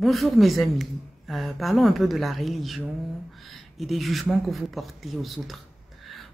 Bonjour mes amis, Euh, parlons un peu de la religion et des jugements que vous portez aux autres.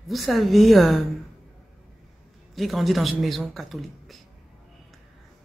Vous savez, euh, j'ai grandi dans une maison catholique.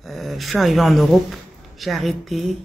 Euh, je suis arrivé en Europe, j'ai arrêté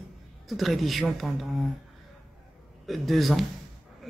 toute religion pendant deux ans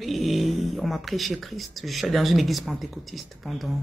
et on m'a prêché Christ. Je suis dans une église pentecôtiste pendant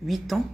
huit ans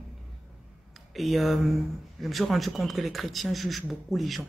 et je me suis rendu compte que les chrétiens jugent beaucoup les gens.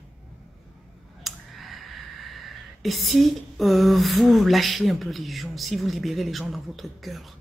Et si euh, vous lâchez un peu les gens, si vous libérez les gens dans votre cœur,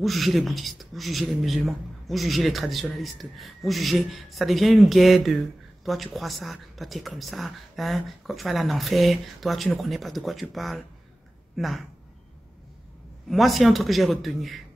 vous jugez les bouddhistes, vous jugez les musulmans, vous jugez les traditionnalistes, vous jugez, ça devient une guerre de toi tu crois ça, toi tu es comme ça, hein, quand tu vas aller en enfer, toi tu ne connais pas de quoi tu parles. Non. Moi, c'est un truc que j'ai retenu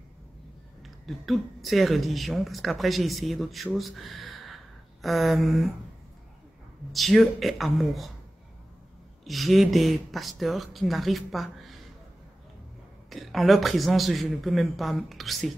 de toutes ces religions, parce qu'après j'ai essayé d'autres choses. Euh, Dieu est amour j'ai des pasteurs qui n'arrivent pas, en leur présence, je ne peux même pas tousser.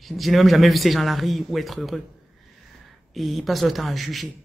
Je, n'ai même jamais vu ces gens-là rire ou être heureux. Et ils passent leur temps à juger.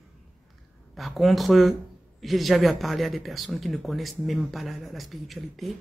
Par contre, j'ai déjà vu à parler à des personnes qui ne connaissent même pas la, spiritualité,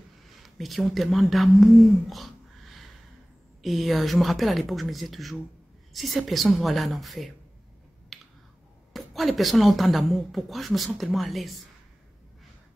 mais qui ont tellement d'amour. Et euh, je me rappelle à l'époque, je me disais toujours, si ces personnes vont aller en enfer, pourquoi les personnes ont tant d'amour? Pourquoi je me sens tellement à l'aise?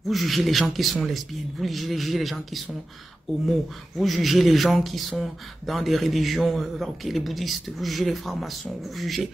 Vous jugez les gens qui sont lesbiennes, vous jugez les gens qui sont homo, vous jugez les gens qui sont dans des religions, euh, ok, les bouddhistes, vous jugez les francs-maçons, vous jugez.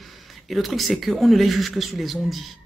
Et le truc, c'est qu'on ne les juge que sur les ondits.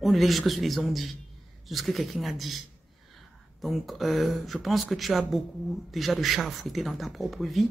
On ne les juge que sur les ondits, sur ce que quelqu'un a dit. Donc, euh, je pense que tu as beaucoup déjà de chats à fouetter dans ta propre vie.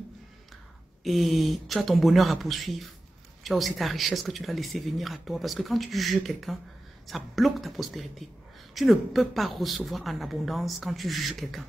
Et tu as ton bonheur à poursuivre. Tu as aussi ta richesse que tu dois laisser venir à toi. Parce que quand tu juges quelqu'un, ça bloque ta prospérité. Tu ne peux pas recevoir en abondance quand tu juges quelqu'un.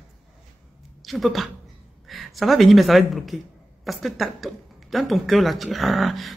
Tu ne peux pas. Ça va venir, mais ça va être bloqué. Parce que dans ton cœur, là,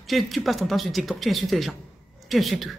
tu, tu, passes ton temps sur TikTok, tu insultes les gens. Tu insultes.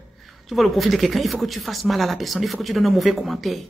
Tu vois le profil de quelqu'un, il faut que tu fasses mal à la personne, il faut que tu donnes un mauvais commentaire.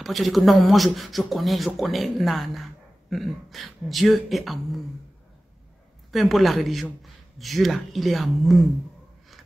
Après, tu dis que non, moi, je, je connais, je connais. Non, non. Dieu est amour. Peu importe la religion. Dieu, là, il est amour.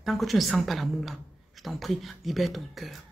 Tant que tu ne sens pas l'amour, là, je t'en prie, libère ton cœur.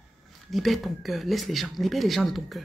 Libère ton cœur. Laisse les gens. Libère les gens de ton cœur.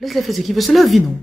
Laisse-les faire ce qu'ils veulent. C'est leur vie, non?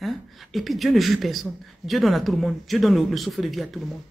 Hein? Et puis Dieu ne juge personne. Dieu donne à tout le monde. Dieu donne le, souffle de vie à tout le monde.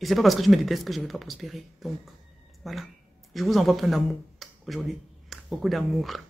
Et c'est pas parce que tu me détestes que je ne vais pas prospérer. Donc, voilà. Je vous envoie plein d'amour aujourd'hui. Beaucoup d'amour.